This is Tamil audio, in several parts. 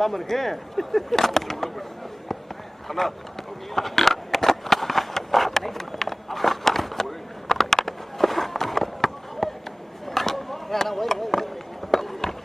விழாம இருக்கு. அண்ணா.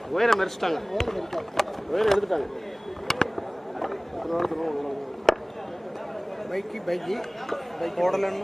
உயரம் மறிச்சிட்டாங்க. உயரம் எடுத்துட்டாங்க. Bike bike. பைக் ஓடலன்னு.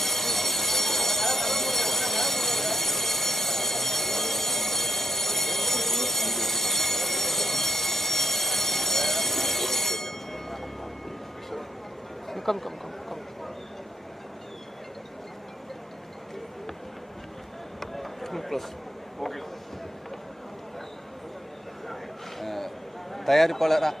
தயாரிப்பாளராக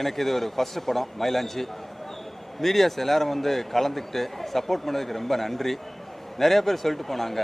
எனக்கு இது ஒரு ஃபஸ்ட்டு படம் மயிலாஞ்சி. மீடியாஸ் எல்லாரும் வந்து கலந்துக்கிட்டு சப்போர்ட் பண்ணதுக்கு ரொம்ப நன்றி. நிறைய பேர் சொல்லிட்டு போனாங்க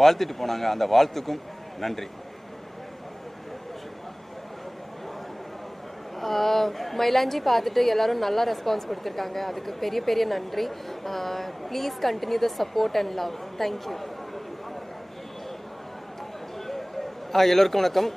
வாழ்த்திட்டு போனாங்க. அந்த வாழ்த்துக்கும் நன்றி. மயிலாஞ்சி பார்த்துட்டு எல்லாரும் நல்லா ரெஸ்பான்ஸ் கொடுத்துருக்காங்க. அதுக்கு பெரிய பெரிய நன்றி. Please continue the support and love thank you ஆ எல்லோருக்கும் வணக்கம்.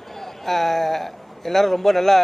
எல்லாரும் ரொம்ப நல்லா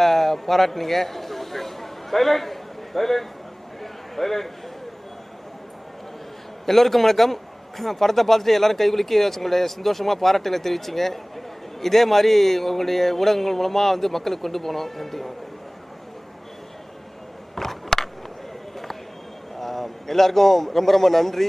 பாராட்டுனீங்க. எல்லோருக்கும் வணக்கம். படத்தை பார்த்துட்டு எல்லாரும் கைகுலுக்கி உங்களுடைய சந்தோஷமாக பாராட்டுகளை தெரிவிச்சிங்க. இதே மாதிரி உங்களுடைய ஊடகங்கள் மூலமாக வந்து மக்களுக்கு கொண்டு போகணும். நன்றி எல்லாருக்கும் ரொம்ப ரொம்ப நன்றி.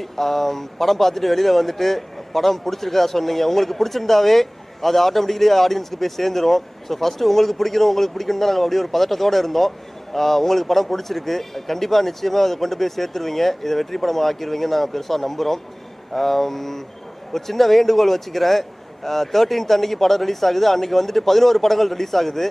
படம் பார்த்துட்டு வெளியில் வந்துட்டு படம் பிடிச்சிருக்கா சொன்னீங்க. உங்களுக்கு பிடிச்சிருந்தாவே அது ஆட்டோமேட்டிக்கலி ஆடியன்ஸ்க்கு போய் சேர்ந்துரும். ஸோ ஃபஸ்ட்டு உங்களுக்கு பிடிக்கணும் உங்களுக்கு பிடிக்கணும் தான் நாங்கள் அப்படியே ஒரு பதட்டத்தோடு இருந்தோம். உங்களுக்கு படம் பிடிச்சிருக்கு. கண்டிப்பாக நிச்சயமாக அதை கொண்டு போய் சேர்த்துருவீங்க. இதை வெற்றி படமாக ஆக்கிடுவீங்கன்னு நாங்கள் பெருசாக நம்புகிறோம் ஒரு சின்ன வேண்டுகோள் வச்சுக்கிறேன். தேர்ட்டீன்த் அன்னைக்கு படம் ரிலீஸ் ஆகுது. அன்றைக்கி வந்துட்டு பதினோரு படங்கள் ரிலீஸ் ஆகுது.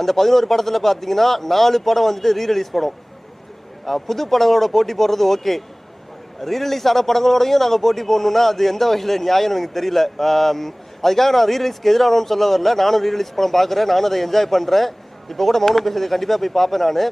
அந்த பதினோரு படத்தில் பார்த்தீங்கன்னா நாலு படம் வந்துட்டு ரீரிலீஸ் படம். புது படங்களோட போட்டி போடுறது ஓகே ரீரிலீஸ் ஆன படங்களோடையும் நாங்கள் போட்டி போடணுன்னா அது எந்த வகையில் நியாயம்னு எனக்கு தெரியல. அதுக்காக நான் ரீரிலீஸ்க்கு எதிரானு சொல்ல வரல. நானும் ரீரிலீஸ் படம் பார்க்குறேன். நானும் அதை என்ஜாய் பண்ணுறேன் இப்போ கூட மௌனம் பேசுறது கண்டிப்பாக போய் பார்ப்பேன் நான்.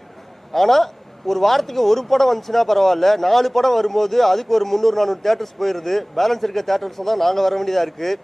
ஆனால் ஒரு வாரத்துக்கு ஒரு படம் வந்துச்சுன்னா பரவாயில்ல. நாலு படம் வரும்போது அதுக்கு ஒரு முந்நூறு நானூறு தேட்டர்ஸ் போயிடுது பேலன்ஸ் இருக்க தேட்டர்ஸ் தான் நாங்கள் வர வேண்டியதாக இருக்குது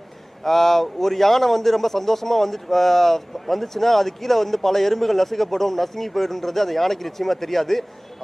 ஒரு யானை வந்து ரொம்ப சந்தோஷமாக வந்து வந்துச்சுன்னா அது கீழே வந்து பல எறும்புகள் நசுக்கப்படும் நசுங்கி போயிடுன்றது அந்த யானைக்கு நிச்சயமாக தெரியாது.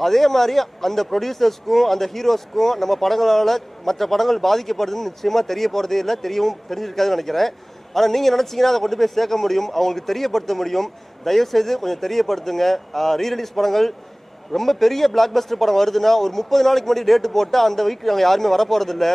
அதே மாதிரி அந்த ப்ரொடியூசர்ஸ்க்கும் அந்த ஹீரோஸ்க்கும் நம்ம படங்களால் மற்ற படங்கள் பாதிக்கப்படுதுன்னு நிச்சயமாக தெரிய போகிறதே இல்லை. தெரியவும் தெரிஞ்சிருக்காதுன்னு நினைக்கிறேன். ஆனால் நீங்கள் நினச்சிங்கன்னா அதை கொண்டு போய் சேர்க்க முடியும். அவங்களுக்கு தெரியப்படுத்த முடியும். தயவுசெய்து கொஞ்சம் தெரியப்படுத்துங்க. ரீரிலீஸ் படங்கள் ரொம்ப பெரிய பிளாக் பஸ்டர் படம் வருதுன்னா ஒரு முப்பது நாளைக்கு முன்னாடி டேட்டு போட்டு அந்த வீக் நாங்கள் யாருமே வரப்போகிறதில்ல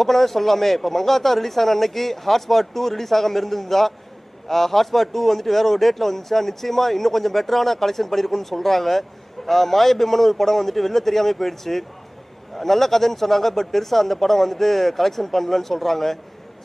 ஓப்பனாகவே சொல்லாமே இப்போ மங்காத்தா ரிலீஸ் ஆன அன்னைக்கு ஹாட்ஸ்பாட் டூ ரிலீஸ் ஆகாமல் இருந்திருந்தா ஹாட்ஸ்பாட் டூ வந்துட்டு வேற ஒரு டேட்டில் வந்துச்சா? நிச்சயமாக இன்னும் கொஞ்சம் பெட்டரான கலெக்ஷன் பண்ணியிருக்குன்னு சொல்கிறாங்க மாயபிம்மன் ஒரு படம் வந்துட்டு வெளில தெரியாமல் போயிடுச்சு. நல்ல கதைன்னு சொன்னாங்க பட் பெருசாக அந்த படம் வந்துட்டு கலெக்ஷன் பண்ணலன்னு சொல்கிறாங்க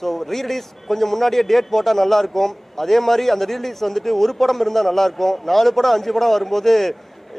ஸோ ரீரிலீஸ் கொஞ்சம் முன்னாடியே டேட் போட்டால் நல்லாயிருக்கும். அதே மாதிரி அந்த ரீரிலீஸ் வந்துட்டு ஒரு படம் இருந்தால் நல்லாயிருக்கும். நாலு படம் அஞ்சு படம் வரும்போது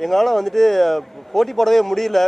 எங்களால் வந்துட்டு போட்டி போடவே முடியல.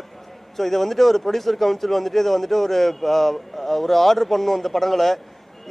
ஸோ இதை வந்துட்டு ஒரு ப்ரொடியூசர் கவுன்சில் வந்துட்டு இதை வந்துட்டு ஒரு ஒரு ஆர்டர் பண்ணணும் அந்த படங்களை.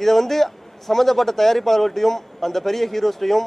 இதை வந்து சம்மந்தப்பட்ட தயாரிப்பாளர்கள்ட்டையும் அந்த பெரிய ஹீரோஸ்ட்டையும்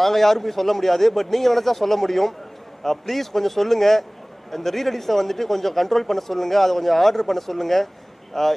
நாங்கள் யாரும் போய் சொல்ல முடியாது. பட் நீங்கள் நினச்சா சொல்ல முடியும். ப்ளீஸ் கொஞ்சம் சொல்லுங்கள் இந்த ரீரிலீஸை வந்துட்டு கொஞ்சம் கண்ட்ரோல் பண்ண சொல்லுங்கள் அதை கொஞ்சம் ஆர்டர் பண்ண சொல்லுங்கள்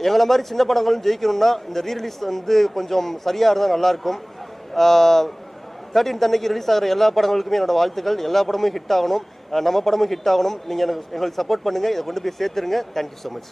எங்களை மாதிரி சின்ன படங்களும் ஜெயிக்கணும்னா இந்த ரீரிலீஸ் வந்து கொஞ்சம் சரியாக இருந்தால் நல்லாயிருக்கும் தேர்ட்டீன் அன்னைக்கு ரிலீஸ் ஆகிற எல்லா படங்களுக்குமே என்னோட வாழ்த்துக்கள். எல்லா படமும் ஹிட் ஆகணும். நம்ம படமும் ஹிட் ஆகணும். நீங்கள் எனக்கு எங்களுக்கு சப்போர்ட் பண்ணுங்கள் இதை கொண்டு போய் சேர்த்துருங்க. தேங்க்யூ ஸோ மச்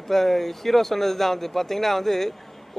இப்போ ஹீரோ சொன்னது தான் வந்து பார்த்தீங்கன்னா வந்து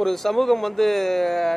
ஒரு சமூகம் வந்து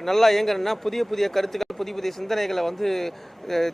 நல்லா இயங்கணும்னா புதிய புதிய கருத்துக்கள் புதிய புதிய சிந்தனைகளை வந்து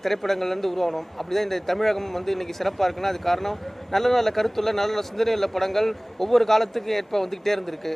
திரைப்படங்கள்லேருந்து உருவாகணும். அப்படி தான் இந்த தமிழகம் வந்து இன்றைக்கி சிறப்பாக இருக்குன்னா அது காரணம். நல்ல நல்ல கருத்துள்ள நல்ல நல்ல சிந்தனையுள்ள படங்கள் ஒவ்வொரு காலத்துக்கும் ஏற்ப வந்துக்கிட்டே இருந்திருக்கு.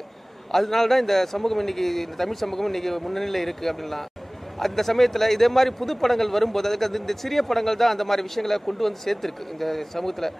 அதனால தான் இந்த சமூகம் இன்னைக்கு இந்த தமிழ் சமூகம் இன்னைக்கு முன்னணியில் இருக்குது அப்படின்லாம். அந்த சமயத்தில் இதே மாதிரி புது படங்கள் வரும்போது அதுக்கு அந்த இந்த சிறிய படங்கள் தான் அந்த மாதிரி விஷயங்களை கொண்டு வந்து சேர்த்துருக்கு இந்த சமூகத்தில்.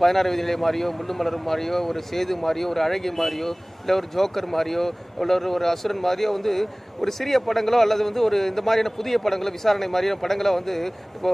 பதினாறு விதிநிலை மாதிரியோ முள்ளு மலர் மாதிரியோ ஒரு சேது மாதிரியோ ஒரு அழகி மாதிரியோ இல்லை ஒரு ஜோக்கர் மாதிரியோ இல்லை ஒரு ஒரு அசுரன் மாதிரியோ வந்து ஒரு சிறிய படங்களோ அல்லது வந்து ஒரு இந்த மாதிரியான புதிய படங்களோ விசாரணை மாதிரியான படங்களோ வந்து இப்போ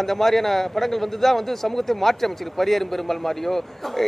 அந்த மாதிரியான படங்கள் வந்து தான் வந்து சமூகத்தை மாற்றி அமைச்சிருக்கு. பரியரும் பெருமாள் மாதிரியோ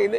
இந்த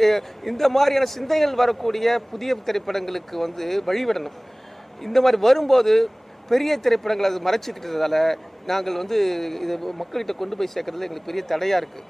இந்த மாதிரியான சிந்தைகள் வரக்கூடிய புதிய திரைப்படங்களுக்கு வந்து வழிவிடணும். இந்த மாதிரி வரும்போது பெரிய திரைப்படங்களை அது மறைச்சிக்கிட்டதால நாங்கள் வந்து இது மக்கள்கிட்ட கொண்டு போய் சேர்க்கறதுல எங்களுக்கு பெரிய தடையாக இருக்குது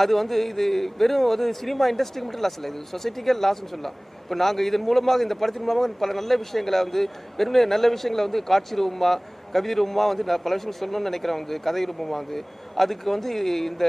அது வந்து இது வெறும் அது சினிமா இண்டஸ்ட்ரிக்கு மட்டும் லாஸ் இல்லை. இது சொசைட்டிக்கே லாஸ்ன்னு சொல்லலாம். இப்போ நாங்கள் இதன் மூலமாக இந்த படத்தின் மூலமாக பல நல்ல விஷயங்களை வந்து வெறும் நல்ல விஷயங்களை வந்து காட்சி ரூபமாக கவிதை ரூபமாக வந்து நான் பல விஷயங்கள் சொல்லணும்னு நினைக்கிறேன் வந்து கதை ரூபமாக வந்து. அதுக்கு வந்து இந்த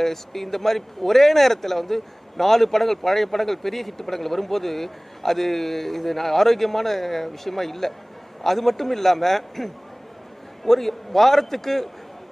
இந்த மாதிரி ஒரே நேரத்தில் வந்து நாலு படங்கள் பழைய படங்கள் பெரிய ஹிட் படங்கள் வரும்போது அது இது நான் ஆரோக்கியமான விஷயமா இல்லை. அது மட்டும் இல்லாமல் ஒரு வாரத்துக்கு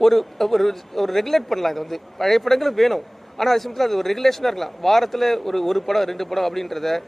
ஒரு ஒரு ஒரு ரெகுலேட் பண்ணலாம் இது வந்து. பழைய படங்களும் வேணும். ஆனால் அது சமயத்தில் அது ஒரு ரெகுலேஷனாக இருக்கலாம். வாரத்தில் ஒரு ஒரு படம் ரெண்டு படம் அப்படின்றத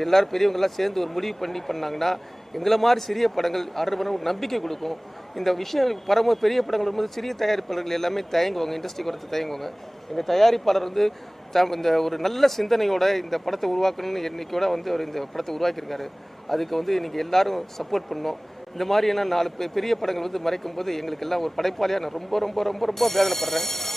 எல்லாரும் பெரியவங்கெல்லாம் சேர்ந்து ஒரு முடிவு பண்ணி பண்ணாங்கன்னா எங்களை மாதிரி சிறிய படங்கள் ஆர்டர் பண்ண ஒரு நம்பிக்கை கொடுக்கும். இந்த விஷயம் பரம பெரிய படங்கள் வரும்போது சிறிய தயாரிப்பாளர்கள் எல்லாமே தயங்குவாங்க இண்டஸ்ட்ரிக்கு வரது தயங்குவாங்க. எங்கள் தயாரிப்பாளர் வந்து த- இந்த ஒரு நல்ல சிந்தனையோட இந்த படத்தை உருவாக்கணும்னு என்னைக்கோட வந்து அவர் இந்த படத்தை உருவாக்கியிருக்காரு. அதுக்கு வந்து இன்றைக்கி எல்லாரும் சப்போர்ட் பண்ணோம் இந்த மாதிரியான நாலு பெரிய படங்கள் வந்து மறைக்கும் போது எங்களுக்கு எல்லாம் ஒரு படைப்பாளியாக நான் ரொம்ப ரொம்ப ரொம்ப ரொம்ப வேதனைப்படுறேன்.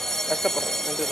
கஷ்டப்படுறேன் நன்றி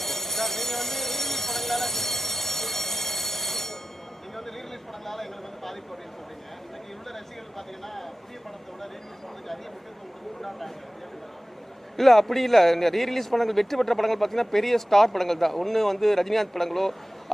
இல்லை அப்படி இல்லை. இந்த ரீரிலீஸ் படங்கள் வெற்றி பெற்ற படங்கள் பார்த்தீங்கன்னா பெரிய ஸ்டார் படங்கள் தான். ஒன்று வந்து ரஜினிகாந்த் படங்களோ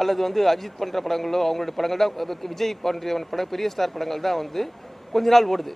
அல்லது வந்து அஜித் பண்ணுற படங்களோ அவங்களோட படங்கள் தான். விஜய் பண்ணுற படம் பெரிய ஸ்டார் படங்கள் தான் வந்து கொஞ்ச நாள் ஓடுது.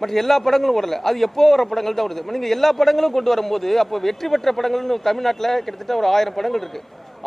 மற்ற எல்லா படங்களும் ஓடலை. அது எப்போ வர படங்கள் தான் வருது நீங்கள் எல்லா படங்களும் கொண்டு வரும்போது அப்போ வெற்றி பெற்ற படங்கள்னு தமிழ்நாட்டில் கிட்டத்தட்ட ஒரு ஆயிரம் படங்கள் இருக்குது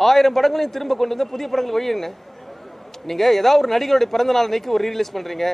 ஆயிரம் படங்களையும் திரும்ப கொண்டு வந்து புதிய படங்கள் வழி என்ன? நீங்கள் ஏதாவது ஒரு நடிகருடைய பிறந்த நாள் அன்னைக்கு ஒரு ரீலீஸ் பண்ணுறீங்க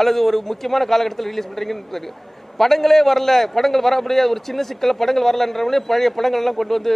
அல்லது ஒரு முக்கியமான காலகட்டத்தில் ரிலீஸ் பண்ணுறீங்கன்னு படங்களே வரல படங்கள் வர அப்படியே ஒரு சின்ன சிக்கல படங்கள் வரலன்றவனே பழைய படங்கள் எல்லாம் கொண்டு வந்து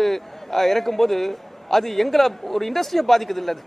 இறக்கும்போது அது எங்களை ஒரு இண்டஸ்ட்ரியை பாதிக்குது இல்லை அது.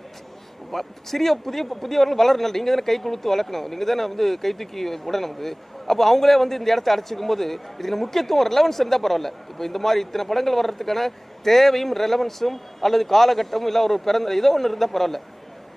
சிறிய புதிய புதியவர்கள் வளரணும் நீங்கள் தானே கை கொடுத்து வளர்க்கணும். நீங்கள் தானே வந்து கை தூக்கி விடணும் வந்து அப்போ அவங்களே வந்து இந்த இடத்த அடைச்சிக்கும் போது இதுக்கு முக்கியத்துவம் ரெலவன்ஸ் இருந்தால் பரவாயில்ல. இப்போ இந்த மாதிரி இத்தனை படங்கள் வர்றதுக்கான தேவையும் ரெலவன்ஸும் அல்லது காலகட்டமும் இல்லை ஒரு பிறந்த ஏதோ ஒன்று இருந்தால் பரவாயில்ல.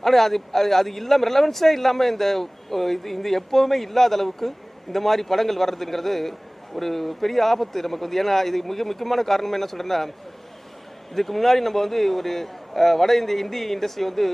ஆனால் அது அது அது இல்லாமல் ரெலவன்ஸே இல்லாமல் இந்த இது இந்த எப்போவுமே இல்லாத அளவுக்கு இந்த மாதிரி படங்கள் வர்றதுங்கிறது ஒரு பெரிய ஆபத்து நமக்கு வந்து. ஏன்னா இது மிக முக்கியமான காரணம் என்ன சொல்கிறேன்னா இதுக்கு முன்னாடி நம்ம வந்து ஒரு வட இந்திய இந்தி இண்டஸ்ட்ரி வந்து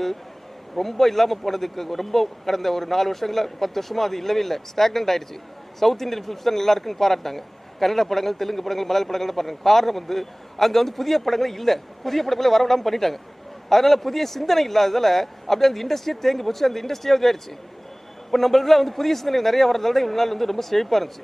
ரொம்ப இல்லாமல் போனதுக்கு ரொம்ப கடந்த ஒரு நாலு வருஷங்களில் பத்து வருஷமாக அது இல்லவே இல்லை. ஸ்டாக்னண்ட் ஆயிடுச்சு. சவுத் இந்தியன் ஃபிலிம்ஸ் தான் நல்லா இருக்குன்னு பாராட்டினாங்க. கன்னட படங்கள் தெலுங்கு படங்கள் மலையாள படங்கள் பாருங்கள் காரணம் வந்து அங்கே வந்து புதிய படங்கள் இல்லை. புதிய படங்களை வரவிடாமல் பண்ணிட்டாங்க. அதனால் புதிய சிந்தனை இல்லாததால் அப்படியே அந்த இண்டஸ்ட்ரியே தேங்கி போச்சு. அந்த இண்டஸ்ட்ரியே ஆயிடுச்சு. இப்போ நம்மளுக்குலாம் வந்து புதிய சிந்தனை நிறைய வரதால தான் இவ்வளோ நாள் வந்து ரொம்ப செழிப்பாக இருந்துச்சு.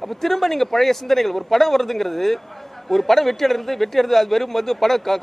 அப்போ திரும்ப நீங்கள் பழைய சிந்தனைகள் ஒரு படம் வருதுங்கிறது ஒரு படம் வெற்றி அடைந்து வெற்றி அடைந்து அது வெறும் வந்து படம் க-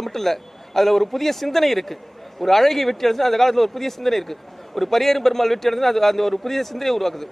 மட்டும் இல்லை அதில் ஒரு புதிய சிந்தனை இருக்குது ஒரு அழகி வெற்றி அடைஞ்சு அந்த காலத்தில் ஒரு புதிய சிந்தனை இருக்குது ஒரு பரியேறும் பெருமாள் வெற்றி அடைஞ்சு அது அந்த ஒரு புதிய சிந்தனை உருவாக்குது.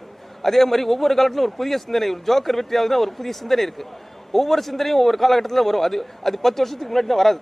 அதே மாதிரி ஒவ்வொரு காலத்திலும் ஒரு புதிய சிந்தனை ஒரு ஜோக்கர் வெற்றி ஆகுதுன்னா ஒரு புதிய சிந்தனை இருக்குது ஒவ்வொரு சிந்தனையும் ஒவ்வொரு காலகட்டத்தில் வரும். அது அது பத்து வருஷத்துக்கு முன்னாடி தான் வராது.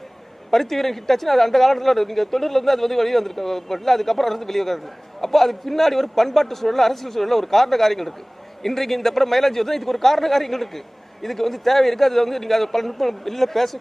பருத்தி வீரன் ஹிட் ஆச்சுன்னா அது அந்த காலத்தில் நீங்கள் தொழிலில் இருந்து அது வந்து வெளியே வந்திருக்கு. அதுக்கப்புறம் வந்து வெளியே வராது. அப்போ அதுக்கு பின்னாடி ஒரு பண்பாட்டு சூழல் அரசியல் சூழலில் ஒரு காரண காரியங்கள் இருக்குது இன்றைக்கு இந்த அப்புறம் மயிலாஞ்சி வந்து இதுக்கு ஒரு காரண காரியங்கள் இருக்குது இதுக்கு வந்து தேவை இருக்கு. அது வந்து நீங்கள் அது பல நுட்பம் வெளியில் பேச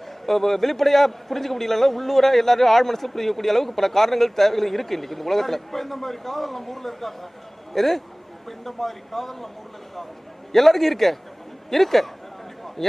வெளிப்படையாக புரிஞ்சுக்க முடியலன்னா உள்ளூர எல்லாரும் ஆழ் மனசில் புரிஞ்சக்கூடிய அளவுக்கு பல காரணங்கள் தேவைகள் இருக்கு இன்னைக்கு இந்த உலகத்தில். எது? எல்லாருக்கும் இருக்கு. இருக்கு.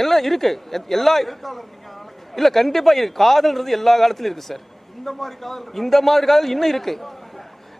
எல்லாம் இருக்கு. எல்லா இல்லை கண்டிப்பாக இருக்கு. காதல்ன்றது எல்லா காலத்துலையும் இருக்கு சார். இந்த மாதிரி காதல் இருக்கு? இந்த மாதிரி காதல் இன்னும் இருக்கு.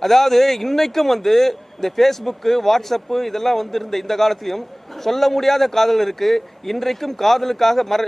அதாவது இன்னைக்கும் வந்து இந்த ஃபேஸ்புக்கு வாட்ஸ்அப்பு இதெல்லாம் வந்து இருந்த இந்த காலத்திலையும் சொல்ல முடியாத காதல் இருக்கு. இன்றைக்கும் காதலுக்காக மற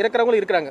இறக்குறவங்களும் இருக்கிறாங்க.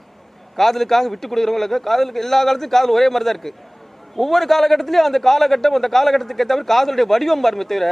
காதலுக்காக விட்டு கொடுக்குறவங்களுக்கு காதலுக்கு எல்லா காலத்துலையும் காதல் ஒரே மாதிரி தான் இருக்கு. ஒவ்வொரு காலகட்டத்திலையும் அந்த காலகட்டம் அந்த காலகட்டத்துக்கு ஏற்ற மாதிரி காதலுடைய வடிவம் பாருமே தவிர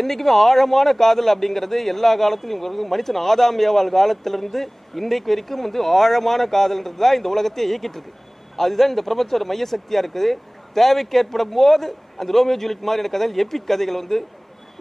என்றைக்குமே ஆழமான காதல் அப்படிங்கிறது எல்லா காலத்திலும் மனுஷன் ஆதாம் ஏவாள் காலத்திலிருந்து இன்றைக்கு வரைக்கும் வந்து ஆழமான காதல்ன்றது தான் இந்த உலகத்தையே இயக்கிட்டு இருக்கு. அதுதான் இந்த பிரபஞ்சோட மைய சக்தியாக இருக்குது. தேவைக்கு ஏற்படும் போது அந்த ரோமியோ ஜூலியட் மாதிரியான கதைகள் எபிக் கதைகள் வந்து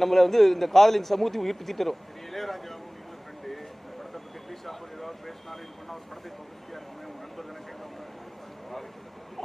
நம்மளை வந்து இந்த காதலின் சமூகத்தை உயிர்ப்பித்திட்டு வரும் இளையராஜாவும் நீங்களும் ஃப்ரெண்டு இந்த படத்தை பத்தி ப்ளீஸ் ஆஃபர் ஏதாவது பேசினாலும் இது பண்ணா ஒரு படத்தை பப்ளிசிட்டியா இருக்குமே உங்க நண்பர் தானே கேட்கலாம்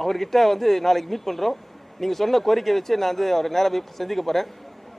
அவர்கிட்ட வந்து நாளைக்கு மீட் பண்ணுறோம் நீங்கள் சொன்ன கோரிக்கை வச்சு நான் வந்து அவரை நேராக போய் சந்திக்க போகிறேன்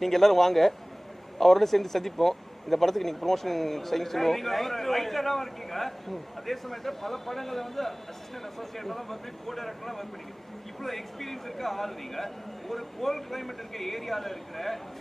நீங்கள் எல்லாரும் வாங்க. அவரோட சேர்ந்து சந்திப்போம். இந்த படத்துக்கு நீங்கள் ப்ரொமோஷன் செய்ய சொல்லுவோம். இருக்கீங்க. அதே சமயத்துல பல படங்களை வந்து அசிஸ்டன்ட் அசோசியேட்லாம் வந்து கோ டைரக்டர்லாம் ஒர்க் பண்ணிங்க இவ்வளோ எக்ஸ்பீரியன்ஸ் இருக்க ஆள் நீங்க. ஒரு கோல்ட் கிளைமேட் இருக்க ஏரியாவில் இருக்கிற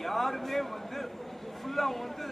யாருமே வந்து ஃபுல்லாக வந்து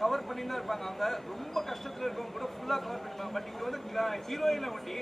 கவர் பண்ணி தான் இருப்பாங்க. அங்க ரொம்ப கஷ்டத்துல இருக்கவங்க கூட ஃபுல்லா கவர் பண்ணிப்பாங்க. பட் இங்க வந்து ஹீரோயினை ஒட்டி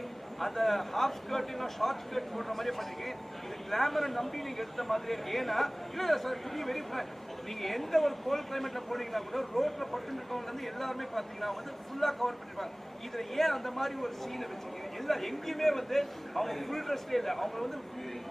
அந்த ஹாஃப் ஸ்கர்ட் இல்லை ஷார்ட் ஸ்கர்ட் போடுற மாதிரியே பண்ணிருக்கேன். இது கிளாமரை நம்பி நீங்க எடுத்த மாதிரியே ஏன்னா இல்ல sir to be very frank நீங்க எந்த ஒரு கோல் கிளைமேட்ல போனீங்கன்னா கூட ரோட்ல பட்டு இருக்கவங்க வந்து எல்லாருமே பாத்தீங்கன்னா வந்து ஃபுல்லா கவர் பண்ணிருப்பாங்க. இதுல ஏன் அந்த மாதிரி ஒரு சீனை வச்சுக்கீங்க எல்லாம் எங்கேயுமே வந்து அவங்க ஃபுல் ட்ரெஸ்லேயே இல்லை. அவங்க வந்து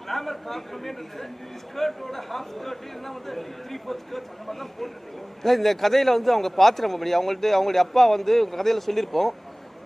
கிளாமர் காட்டணுமேன்றது ஸ்கர்ட்டோட ஹாஃப் ஸ்கர்ட் இல்லைன்னா வந்து த்ரீ ஃபோர் ஸ்கர்ட்ஸ் அந்த மாதிரிலாம் போட்டுருக்கீங்க. இந்த கதையில் வந்து அவங்க பாத்திரம் அப்படி அவங்கள்ட்ட அவங்களுடைய அப்பா வந்து கதையில் சொல்லியிருப்போம்.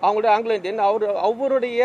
அவங்களுடைய ஆங்கில இந்தியன் அவர் அவருடைய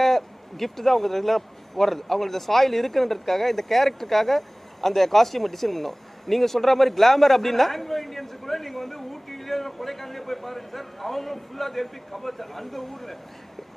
கிஃப்ட் தான் அவங்க ரெகுலராக வர்றது அவங்களோட சாயில் இருக்குன்றதுக்காக இந்த கேரக்டருக்காக அந்த காஸ்டியூமை டிசைன் பண்ணோம். நீங்கள் சொல்கிற மாதிரி கிளாமர் அப்படின்னா? ஆங்கிலோ இந்தியன்ஸ் கூட நீங்க வந்து ஊட்டியிலே கொடைக்கானலே போய் பாருங்க சார்.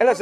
இல்லை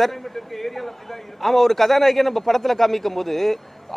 ஆமாம் ஒரு கதாநாயகியை நம்ம படத்தில் காமிக்கும் போது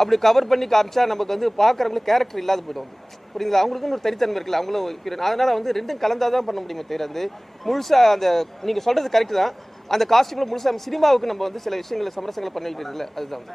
அப்படி கவர் பண்ணி காமிச்சா நமக்கு வந்து பார்க்குறவங்களுக்கு கேரக்டர் இல்லாத போயிடும் வந்து புரியுங்களா அவங்களுக்கும் ஒரு தனித்தன்மை இருக்குல்ல அவங்களும். அதனால வந்து ரெண்டும் கலந்தாதான் தான் பண்ண முடியுமே தவிர வந்து முழுசாக அந்த நீங்கள் சொல்கிறது கரெக்ட் தான். அந்த காஸ்டியூமில் முழுசாக சினிமாவுக்கு நம்ம வந்து சில விஷயங்களை சமரசங்களை பண்ண வைக்கிறது இல்லை. அதுதான்.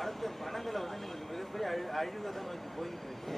வந்து. பணங்களை வந்து நீங்கள் மிகப்பெரிய அழி அழிவதை நோக்கி போயிட்டு இருக்கு.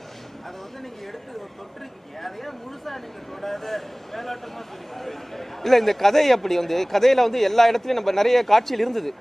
அதை வந்து நீங்கள் எடுத்து தொட்டிருக்கீங்க அதையே முழுசாக நீங்கள் தொடாத மேலோட்டமாக சொல்லிட்டு இல்லை இந்த கதை அப்படி வந்து கதையில் வந்து எல்லா இடத்துலையும் நம்ம நிறைய காட்சியில் இருந்தது.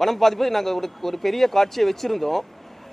பணம் பாதிப்பது நாங்கள் ஒரு ஒரு பெரிய காட்சியை வச்சுருந்தோம்.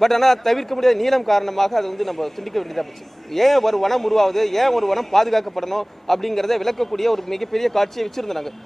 பட் ஆனால் தவிர்க்க முடியாத நீளம் காரணமாக அது வந்து நம்ம துண்டிக்க வேண்டியதாக போச்சு. ஏன் ஒரு வனம் உருவாகுது? ஏன் ஒரு வனம் பாதுகாக்கப்படணும்? அப்படிங்கிறத விளக்கக்கூடிய ஒரு மிகப்பெரிய காட்சியை வச்சுருந்தோம் நாங்கள்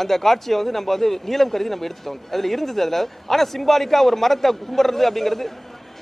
அந்த காட்சியை வந்து நம்ம வந்து நீளம் கருதி நம்ம எடுத்துட்டோம். அதில் இருந்தது அதில். ஆனால் சிம்பாலிக்காக ஒரு மரத்தை கும்பிடுறது அப்படிங்கிறது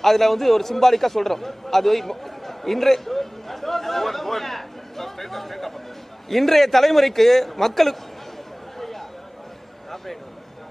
அதில் வந்து ஒரு சிம்பாலிக்காக சொல்கிறோம் அது இன்றைய இன்றைய தலைமுறைக்கு மக்களுக்கு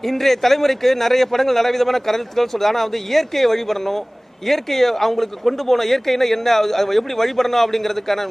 இன்றைய தலைமுறைக்கு நிறைய படங்கள் நிறைய விதமான கருத்துக்கள் சொல்லுது ஆனால் வந்து இயற்கையை வழிபடணும். இயற்கையை அவங்களுக்கு கொண்டு போகணும். இயற்கைனா என்ன? எப்படி வழிபடணும் அப்படிங்கிறதுக்கான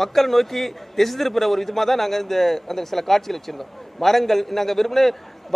மக்கள் நோக்கி திசை திருப்புற ஒரு விதமாக தான் நாங்கள் இந்த அந்த சில காட்சிகள் வச்சுருந்தோம். மரங்கள் நாங்கள் விரும்பின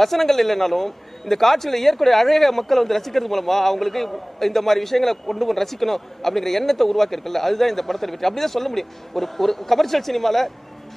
வசனங்கள் இல்லைனாலும் இந்த காட்சிகளை இயற்கையுடைய அழக மக்களை வந்து ரசிக்கிறது மூலமாக அவங்களுக்கு இந்த மாதிரி விஷயங்களை கொண்டு வந்து ரசிக்கணும் அப்படிங்கிற எண்ணத்தை உருவாக்கி இருக்குல்ல அதுதான் இந்த படத்தில் வெற்றி. அப்படி தான் சொல்ல முடியும். ஒரு ஒரு கமர்ஷியல் சினிமாவில்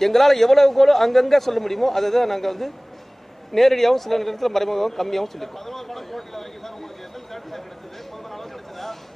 எங்களால் எவ்வளவுக்கோ அங்கங்கே சொல்ல முடியுமோ அதை தான் நாங்கள் வந்து நேரடியாகவும் சில நேரத்தில் மறைமுகமாகவும் கம்மியாகவும் சொல்லியிருக்கோம்.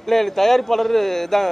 இல்லை எனக்கு தயாரிப்பாளர் தான்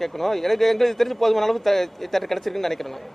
கேட்கணும். எனக்கு எங்களுக்கு தெரிஞ்சு போதுமான அளவு தேட்டர் கிடச்சிருக்குன்னு நினைக்கிறேன் நான்.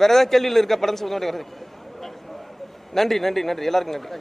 வேற ஏதாவது கேள்வியில் இருக்க? படம் சொல்ல வருது நன்றி நன்றி நன்றி. எல்லாருக்கும் நன்றி.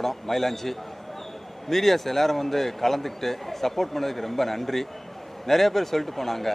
படம் மயிலாஞ்சி மீடியாஸ் எல்லாரும் வந்து கலந்துக்கிட்டு சப்போர்ட் பண்ணதுக்கு ரொம்ப நன்றி. நிறைய பேர் சொல்லிட்டு போனாங்க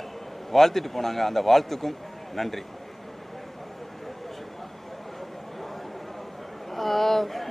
வாழ்த்திட்டு போனாங்க. அந்த வாழ்த்துக்கும் நன்றி.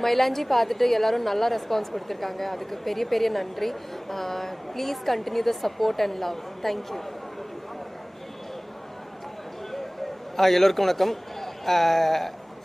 மயிலாஞ்சி பார்த்துட்டு எல்லாரும் நல்லா ரெஸ்பான்ஸ் கொடுத்துருக்காங்க. அதுக்கு பெரிய பெரிய நன்றி. Please continue the support and love thank you ஆ எல்லோருக்கும் வணக்கம்.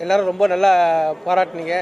எல்லாரும் ரொம்ப நல்லா பாராட்டுனீங்க.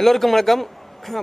எல்லோருக்கும் வணக்கம்.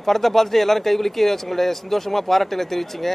படத்தை பார்த்துட்டு எல்லாரும் கைகுலுக்கி உங்களுடைய சந்தோஷமாக பாராட்டுகளை தெரிவிச்சிங்க.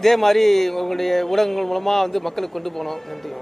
இதே மாதிரி உங்களுடைய ஊடகங்கள் மூலமாக வந்து மக்களுக்கு கொண்டு போகணும் நன்றி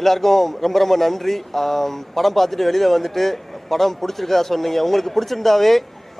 எல்லாருக்கும் ரொம்ப ரொம்ப நன்றி. படம் பார்த்துட்டு வெளியில் வந்துட்டு படம் பிடிச்சிருக்கா சொன்னீங்க. உங்களுக்கு பிடிச்சிருந்தாவே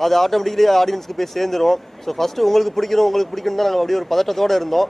அது ஆட்டோமேட்டிக்கலி ஆடியன்ஸ்க்கு போய் சேர்ந்துரும். ஸோ ஃபஸ்ட்டு உங்களுக்கு பிடிக்கணும் உங்களுக்கு பிடிக்கணும் தான் நாங்கள் அப்படியே ஒரு பதட்டத்தோடு இருந்தோம்.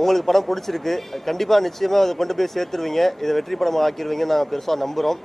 உங்களுக்கு படம் பிடிச்சிருக்கு. கண்டிப்பாக நிச்சயமாக அதை கொண்டு போய் சேர்த்துருவீங்க. இதை வெற்றி படமாக ஆக்கிடுவீங்கன்னு நாங்கள் பெருசாக நம்புகிறோம்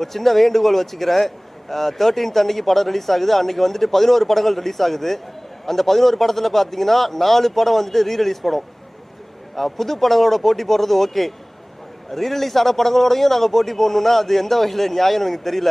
ஒரு சின்ன வேண்டுகோள் வச்சுக்கிறேன். தேர்ட்டீன்த் அன்னைக்கு படம் ரிலீஸ் ஆகுது. அன்றைக்கி வந்துட்டு பதினோரு படங்கள் ரிலீஸ் ஆகுது. அந்த பதினோரு படத்தில் பார்த்தீங்கன்னா நாலு படம் வந்துட்டு ரீ ரிலீஸ் படம் புது படங்களோட போட்டி போடுறது ஓகே ரீரிலீஸ் ஆன படங்களோடையும் நாங்கள் போட்டி போடணும்னா அது எந்த வகையில் நியாயம் எனக்கு தெரியல.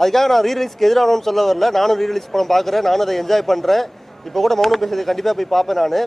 அதுக்காக நான் ரீரிலீஸ்க்கு எதிரானோன்னு சொல்ல வரல. நானும் ரீரிலீஸ் படம் பார்க்குறேன் நானும் அதை என்ஜாய் பண்ணுறேன் இப்போ கூட மௌனம் பேசுறது கண்டிப்பாக போய் பார்ப்பேன் நான்.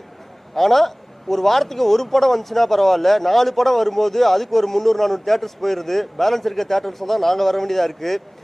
ஆனால் ஒரு வாரத்துக்கு ஒரு படம் வந்துச்சுன்னா பரவாயில்ல. நாலு படம் வரும்போது அதுக்கு ஒரு முந்நூறு நானூறு தேட்டர்ஸ் போயிடுது பேலன்ஸ் இருக்க தேட்டர்ஸ் தான் நாங்கள் வர வேண்டியதாக இருக்குது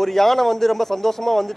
ஒரு யானை வந்து ரொம்ப சந்தோஷமாக வந்து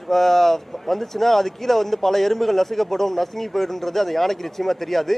வந்துச்சுன்னா அது கீழே வந்து பல எறும்புகள் நசுக்கப்படும் நசுங்கி போயிடுன்றது அந்த யானைக்கு நிச்சயமாக தெரியாது.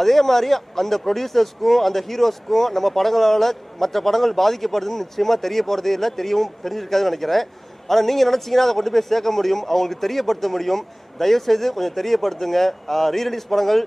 அதே மாதிரி அந்த ப்ரொடியூசர்ஸ்க்கும் அந்த ஹீரோஸ்க்கும் நம்ம படங்களால் மற்ற படங்கள் பாதிக்கப்படுதுன்னு நிச்சயமாக தெரிய போகிறதே இல்லை தெரியவும் தெரிஞ்சிருக்காதுன்னு நினைக்கிறேன். ஆனால் நீங்கள் நினச்சிங்கன்னா அதை கொண்டு போய் சேர்க்க முடியும். அவங்களுக்கு தெரியப்படுத்த முடியும். தயவுசெய்து கொஞ்சம் தெரியப்படுத்துங்க. ரீரிலீஸ் படங்கள்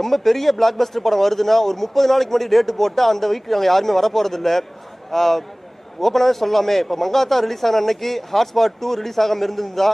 ரொம்ப பெரிய பிளாக் பஸ்டர் படம் வருதுன்னா ஒரு முப்பது நாளைக்கு முன்னாடி டேட்டு போட்டால் அந்த வீக் நாங்கள் யாருமே வரப்போகிறதில்ல ஓப்பனாகவே சொல்லாமே இப்போ மங்காத்தா ரிலீஸ் ஆன அன்னைக்கு ஹாட்ஸ்பாட் டூ ரிலீஸ் ஆகாமல் இருந்திருந்தா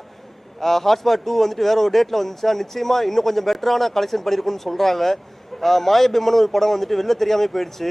ஹாட்ஸ்பாட் டூ வந்துட்டு வேற ஒரு டேட்டில் வந்துச்சா நிச்சயமாக இன்னும் கொஞ்சம் பெட்டரான கலெக்ஷன் பண்ணியிருக்குன்னு சொல்கிறாங்க மாயபிம்மன் ஒரு படம் வந்துட்டு வெளில தெரியாமல் போயிடுச்சு.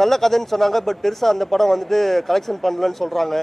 நல்ல கதைன்னு சொன்னாங்க பட் பெருசாக அந்த படம் வந்துட்டு கலெக்ஷன் பண்ணலன்னு சொல்கிறாங்க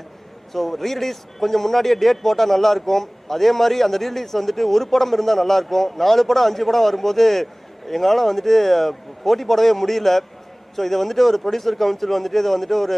ஸோ ரீரிலீஸ் கொஞ்சம் முன்னாடியே டேட் போட்டால் நல்லாயிருக்கும். அதே மாதிரி அந்த ரீரிலீஸ் வந்துட்டு ஒரு படம் இருந்தால் நல்லாயிருக்கும். நாலு படம் அஞ்சு படம் வரும்போது எங்களால் வந்துட்டு போட்டி போடவே முடியல. ஸோ இதை வந்துட்டு ஒரு ப்ரொடியூசர் கவுன்சில் வந்துட்டு இதை வந்துட்டு ஒரு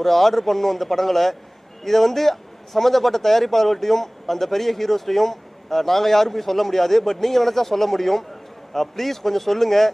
ஒரு ஆர்டர் பண்ணணும் அந்த படங்களை. இதை வந்து சம்மந்தப்பட்ட தயாரிப்பாளர்கள்ட்டையும் அந்த பெரிய ஹீரோஸ்டையும் நாங்கள் யாரும் போய் சொல்ல முடியாது. பட் நீங்கள் நினச்சா சொல்ல முடியும். ப்ளீஸ் கொஞ்சம் சொல்லுங்கள்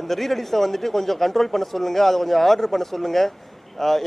இந்த ரீரிலீஸை வந்துட்டு கொஞ்சம் கண்ட்ரோல் பண்ண சொல்லுங்கள் அதை கொஞ்சம் ஆர்டர் பண்ண சொல்லுங்கள்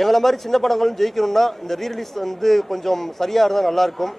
எங்களை மாதிரி சின்ன படங்களும் ஜெயிக்கணும்னா இந்த ரீரிலீஸ் வந்து கொஞ்சம் சரியாக இருந்தால் நல்லாயிருக்கும்.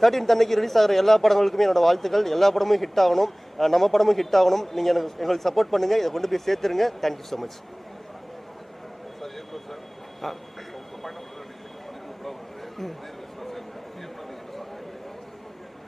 தேர்ட்டீன் அன்னைக்கு ரிலீஸ் ஆகிற எல்லா படங்களுக்குமே என்னோட வாழ்த்துக்கள். எல்லா படமும் ஹிட் ஆகணும். நம்ம படமும் ஹிட் ஆகணும். நீங்கள் எனக்கு எங்களுக்கு சப்போர்ட் பண்ணுங்கள் இதை கொண்டு போய் சேர்த்துருங்க. தேங்க்யூ ஸோ மச்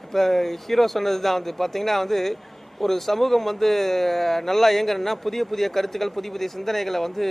இப்போ ஹீரோ சொன்னது தான் வந்து பார்த்தீங்கன்னா வந்து ஒரு சமூகம் வந்து நல்லா இயங்கணும்னா புதிய புதிய கருத்துக்கள் புதிய புதிய சிந்தனைகளை வந்து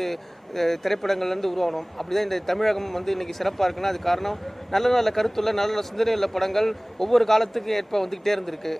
திரைப்படங்கள்லேருந்து உருவாகணும். அப்படி தான் இந்த தமிழகம் வந்து இன்றைக்கி சிறப்பாக இருக்குன்னா அது காரணம். நல்ல நல்ல கருத்துள்ள நல்ல நல்ல சிந்தனை உள்ள படங்கள் ஒவ்வொரு காலத்துக்கும் ஏற்ப வந்துக்கிட்டே இருந்திருக்கு.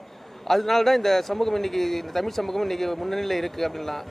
அதனால தான் இந்த சமூகம் இன்னைக்கு இந்த தமிழ் சமூகம் இன்னைக்கு முன்னணியில் இருக்குது அப்படின்லாம்.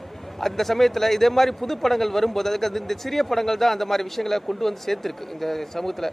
அந்த சமயத்தில் இதே மாதிரி புது படங்கள் வரும்போது அதுக்கு அந்த இந்த சிறிய படங்கள் தான் அந்த மாதிரி விஷயங்களை கொண்டு வந்து சேர்த்துருக்கு இந்த சமூகத்தில்.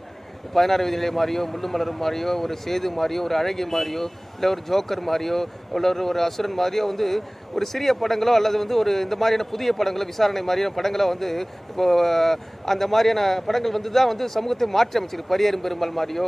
பதினாறு விதிநிலை மாதிரியோ முள்ளு மலர் மாதிரியோ ஒரு சேது மாதிரியோ ஒரு அழகி மாதிரியோ இல்லை ஒரு ஜோக்கர் மாதிரியோ இல்லை ஒரு ஒரு அசுரன் மாதிரியோ வந்து ஒரு சிறிய படங்களோ அல்லது வந்து ஒரு இந்த மாதிரியான புதிய படங்களோ விசாரணை மாதிரியான படங்களோ வந்து இப்போ அந்த மாதிரியான படங்கள் வந்து தான் வந்து சமூகத்தை மாற்றி அமைச்சிருக்கு. பரியரும் பெருமாள் மாதிரியோ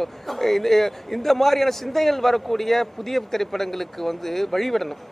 இந்த இந்த மாதிரியான சிந்தைகள் வரக்கூடிய புதிய திரைப்படங்களுக்கு வந்து வழிவிடணும்.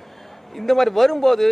இந்த மாதிரி வரும்போது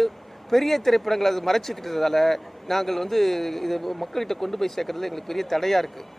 பெரிய திரைப்படங்கள் அது மறைச்சிக்கிட்டதால நாங்கள் வந்து இது மக்கள்கிட்ட கொண்டு போய் சேர்க்கறதுல எங்களுக்கு பெரிய தடையாக இருக்குது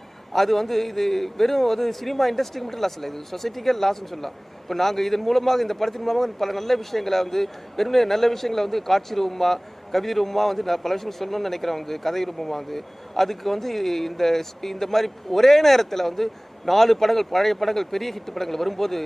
அது வந்து இது வெறும் அது சினிமா இண்டஸ்ட்ரிக்கு மட்டும் லாஸ் இல்லை இது சொசைட்டிக்கே லாஸ்ன்னு சொல்லலாம். இப்போ நாங்கள் இதன் மூலமாக இந்த படத்தின் மூலமாக பல நல்ல விஷயங்களை வந்து வெறும் நல்ல விஷயங்களை வந்து காட்சி ரூபமாக கவிதை ரூபமாக வந்து நான் பல விஷயங்கள் சொல்லணும்னு நினைக்கிறேன் வந்து கதை ரூபமாக வந்து அதுக்கு வந்து இந்த இந்த மாதிரி ஒரே நேரத்தில் வந்து நாலு படங்கள் பழைய படங்கள் பெரிய ஹிட் படங்கள் வரும்போது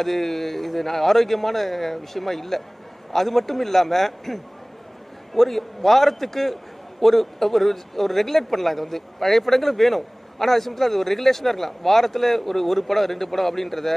அது இது நான் ஆரோக்கியமான விஷயமா இல்லை. அது மட்டும் இல்லாமல் ஒரு வாரத்துக்கு ஒரு ஒரு ஒரு ரெகுலேட் பண்ணலாம் இது வந்து. பழைய படங்களும் வேணும். ஆனால் அது சிம்பிளாக அது ஒரு ரெகுலேஷனாக இருக்கலாம். வாரத்தில் ஒரு ஒரு படம் ரெண்டு படம் அப்படின்றத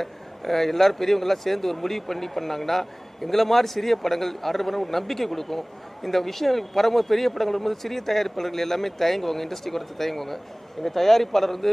எல்லாரும் பெரியவங்கெல்லாம் சேர்ந்து ஒரு முடிவு பண்ணி பண்ணாங்கன்னா எங்களை மாதிரி சிறிய படங்கள் ஆர்டர் பண்ண ஒரு நம்பிக்கை கொடுக்கும். இந்த விஷயம் பரம பெரிய படங்கள் வரும்போது சிறிய தயாரிப்பாளர்கள் எல்லாமே தயங்குவாங்க இண்டஸ்ட்ரி கொடுத்து தயங்குவாங்க. எங்கள் தயாரிப்பாளர் வந்து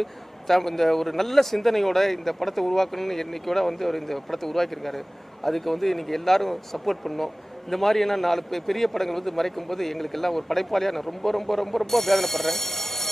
த இந்த ஒரு நல்ல சிந்தனையோட இந்த படத்தை உருவாக்கணும்னு என்னைக்கோட வந்து அவர் இந்த படத்தை உருவாக்கியிருக்காரு. அதுக்கு வந்து இன்றைக்கி எல்லாரும் சப்போர்ட் பண்ணோம். இந்த மாதிரியான நாலு பெரிய படங்கள் வந்து மறைக்கும் போது எங்களுக்கு எல்லாம் ஒரு படைப்பாளியாக நான் ரொம்ப ரொம்ப ரொம்ப ரொம்ப வேதனைப்படுறேன்.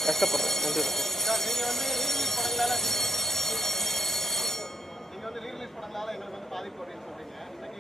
கஷ்டப்படுறேன். நன்றி வணக்கம். நீங்க வந்து ரீரிலீஸ் படங்களால எங்களுக்கு வந்து பாதிப்பு அப்படின்னு சொல்றீங்க இன்னைக்கு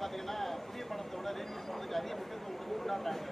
புதிய படத்தோட ரீரிலீஸ் படத்துக்கு அதிக முக்கியத்துவம் கொண்டாடுறாங்க.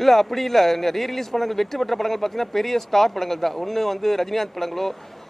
இல்லை அப்படி இல்லை. ரீ ரீரிலீஸ் படங்கள் வெற்றி பெற்ற படங்கள் பார்த்தீங்கன்னா பெரிய ஸ்டார் படங்கள் தான். ஒன்று வந்து ரஜினிகாந்த் படங்களோ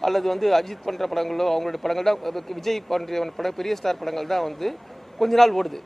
அல்லது வந்து அஜித் பண்ணுற படங்களோ அவங்களோட படங்கள் தான். விஜய் பண்ணுற படம் பெரிய ஸ்டார் படங்கள் தான் வந்து கொஞ்ச நாள் ஓடுது.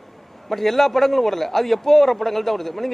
மற்ற எல்லா படங்களும் ஓடலை. அது எப்போ வர படங்கள் தான் ஓடுது.